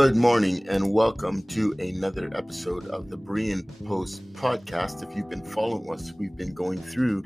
Good morning and welcome to another episode of the Berean Post podcast. If you've been following us, we've been going through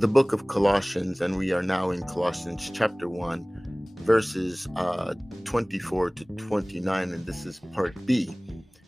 the book of Colossians and we are now in Colossians chapter 1, verses uh, 24 to 29, and this is part B.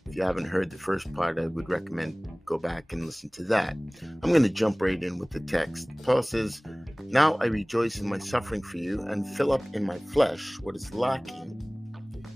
If you haven't heard the first part, I would recommend go back and listen to that. I'm going to jump right in with the text. Paul says, Now I rejoice in my suffering for you and fill up in my flesh what is lacking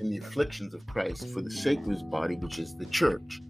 in the afflictions of Christ for the sake of his body, which is the church,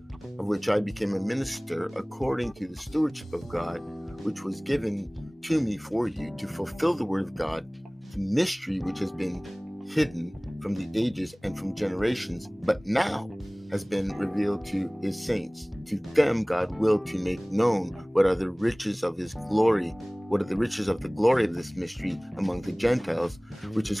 of which I became a minister according to the stewardship of God, which was given to me for you to fulfill the word of God, the mystery which has been hidden from the ages and from generations, but now has been revealed to his saints. To them, God willed to make known what are the riches of his glory, what are the riches of the glory of this mystery among the Gentiles, which is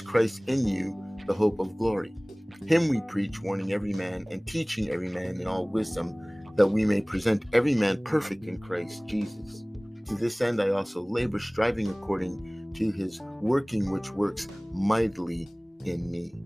Christ in you, the hope of glory. Him we preach, warning every man and teaching every man in all wisdom, that we may present every man perfect in Christ Jesus. To this end I also labor, striving according to his working, which works mightily in me.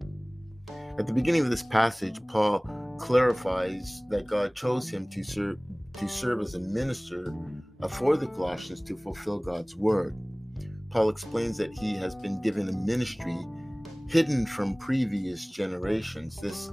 At the beginning of this passage, Paul clarifies that God chose him to serve to serve as a minister for the Colossians to fulfill God's word. Paul explains that he has been given a ministry hidden from previous generations. This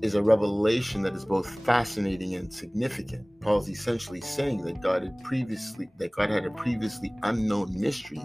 is a revelation that is both fascinating and significant. Paul's essentially saying that God had previously that God had a previously unknown mystery,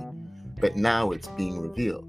but now it's being revealed.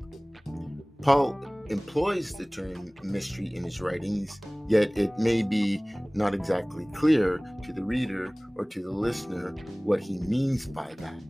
Paul employs the term mystery in his writings, yet it may be not exactly clear to the reader or to the listener what he means by that.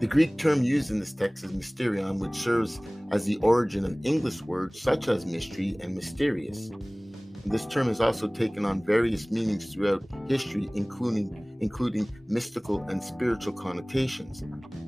The Greek term used in this text is mysterion, which serves as the origin of English words such as mystery and mysterious. This term has also taken on various meanings throughout history, including, including mystical and spiritual connotations.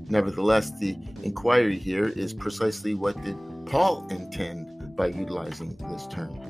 Nevertheless, the inquiry here is precisely what did Paul intend by utilizing this term.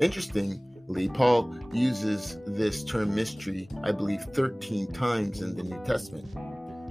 Interestingly, Paul uses this term mystery, I believe, 13 times in the New Testament.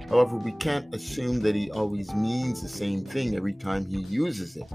However, we can't assume that he always means the same thing every time he uses it.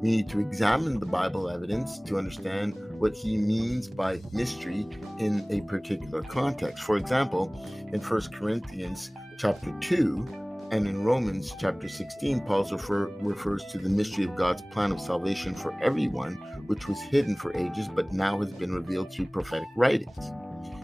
We need to examine the Bible evidence to understand what he means by mystery in a particular context. For example, in 1 Corinthians chapter 2 and in Romans chapter 16, Paul refer, refers to the mystery of God's plan of salvation for everyone, which was hidden for ages but now has been revealed through prophetic writings.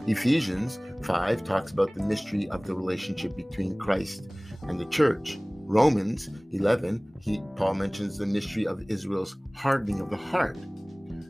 Ephesians 5 talks about the mystery of the relationship between Christ and the church. Romans 11, he, Paul mentions the mystery of Israel's hardening of the heart.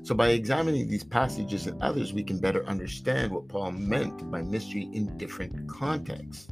So, by examining these passages and others, we can better understand what Paul meant by mystery in different contexts.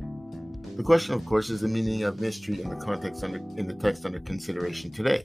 The question, of course, is the meaning of mystery in the context under in the text under consideration today.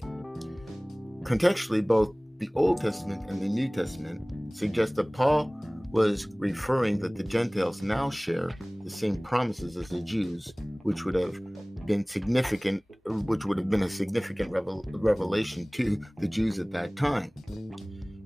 Contextually, both the Old Testament and the New Testament suggest that Paul was referring that the Gentiles now share the same promises as the Jews, which would have been significant, which would have been a significant revel- revelation to the Jews at that time.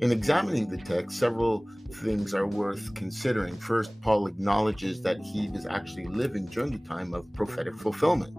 In examining the text, several things are worth considering. First, Paul acknowledges that he was actually living during the time of prophetic fulfillment.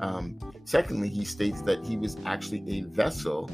Um, secondly, he states that he was actually a vessel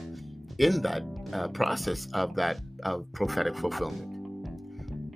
in that uh, process of that of prophetic fulfillment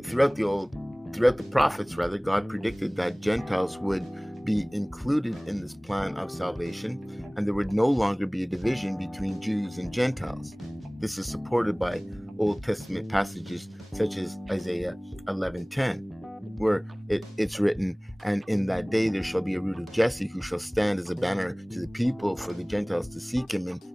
throughout the old throughout the prophets rather god predicted that gentiles would be included in this plan of salvation, and there would no longer be a division between Jews and Gentiles. This is supported by Old Testament passages such as Isaiah 11:10, where it, it's written, "And in that day there shall be a root of Jesse who shall stand as a banner to the people for the Gentiles to seek him, and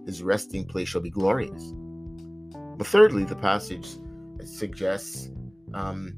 his resting place shall be glorious." But thirdly, the passage suggests. Um,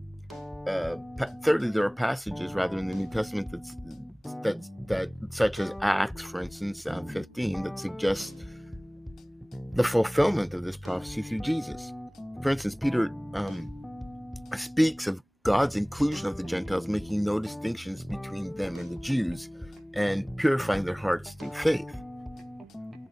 uh, thirdly, there are passages rather in the New Testament that's that that such as Acts, for instance, uh, 15, that suggests the fulfillment of this prophecy through Jesus. For instance, Peter um, speaks of God's inclusion of the Gentiles, making no distinctions between them and the Jews, and purifying their hearts through faith.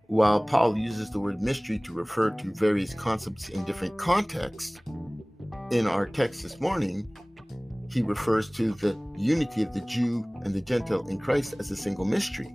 While Paul uses the word mystery to refer to various concepts in different contexts, in our text this morning, he refers to the unity of the Jew and the Gentile in Christ as a single mystery.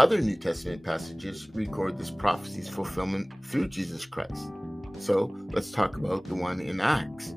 Other New Testament passages record this prophecy's fulfillment through Jesus Christ. So let's talk about the one in Acts.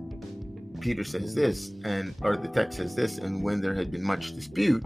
Peter says this, and or the text says this, and when there had been much dispute,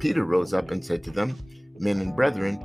Peter rose up and said to them, Men and brethren,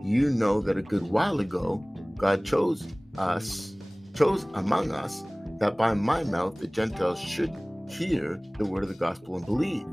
you know that a good while ago God chose us, chose among us that by my mouth the Gentiles should hear the word of the gospel and believe.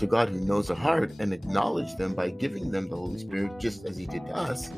So God, who knows the heart, and acknowledged them by giving them the Holy Spirit, just as He did to us,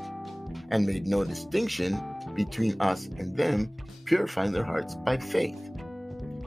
and made no distinction between us and them, purifying their hearts by faith.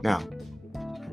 Now,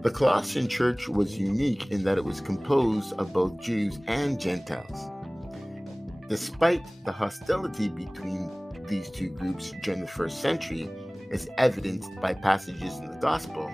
the Colossian church was unique in that it was composed of both Jews and Gentiles. Despite the hostility between these two groups during the first century, as evidenced by passages in the gospel,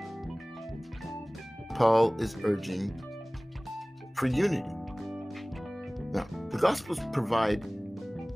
Paul is urging for unity. Now, the gospels provide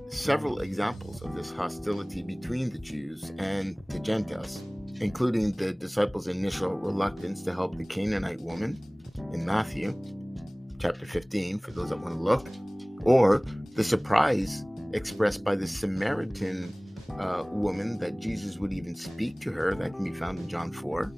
several examples of this hostility between the Jews and the Gentiles, including the disciples' initial reluctance to help the Canaanite woman in Matthew chapter 15, for those that want to look, or the surprise expressed by the Samaritan uh, woman that Jesus would even speak to her. That can be found in John 4.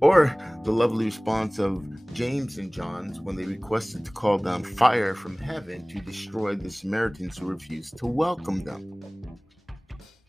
Or the lovely response of James and John's when they requested to call down fire from heaven to destroy the Samaritans who refused to welcome them.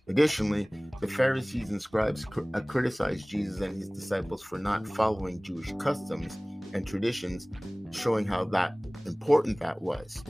Additionally, the Pharisees and scribes uh, criticized Jesus and his disciples for not following Jewish customs and traditions, showing how that important that was.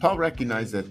Paul recognized that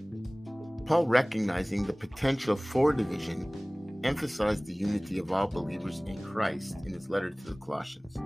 Paul, recognizing the potential for division, emphasized the unity of all believers in Christ in his letter to the Colossians.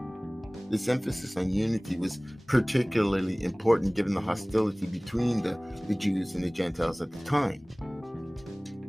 This emphasis on unity was particularly important given the hostility between the, the Jews and the Gentiles at the time.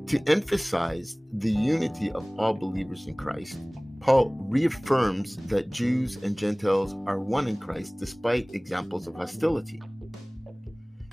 To emphasize the unity of all believers in Christ, Paul reaffirms that Jews and Gentiles are one in Christ despite examples of hostility.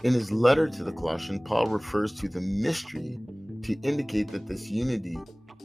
In his letter to the Colossians, Paul refers to the mystery to indicate that this unity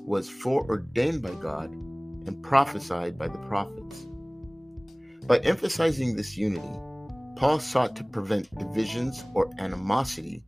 was foreordained by God and prophesied by the prophets. By emphasizing this unity, Paul sought to prevent divisions or animosity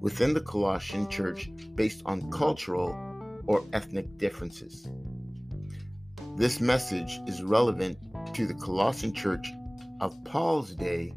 within the Colossian church based on cultural or ethnic differences. This message is relevant to the Colossian church of Paul's day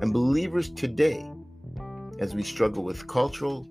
and believers today as we struggle with cultural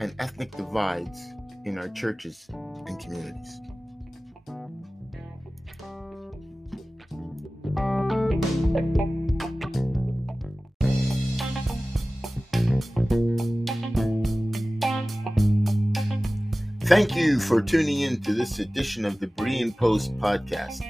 and ethnic divides in our churches and communities. Thank you for tuning in to this edition of the Berean Post podcast.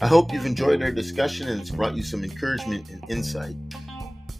I hope you've enjoyed our discussion and it's brought you some encouragement and insight.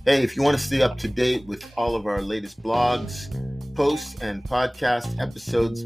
Hey, if you want to stay up to date with all of our latest blogs, posts, and podcast episodes,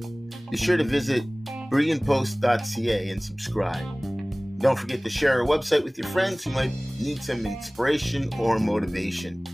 be sure to visit bereanpost.ca and subscribe. Don't forget to share our website with your friends who might need some inspiration or motivation.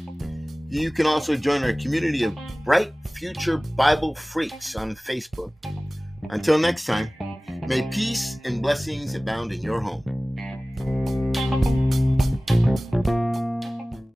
You can also join our community of Bright Future Bible Freaks on Facebook. Until next time, may peace and blessings abound in your home.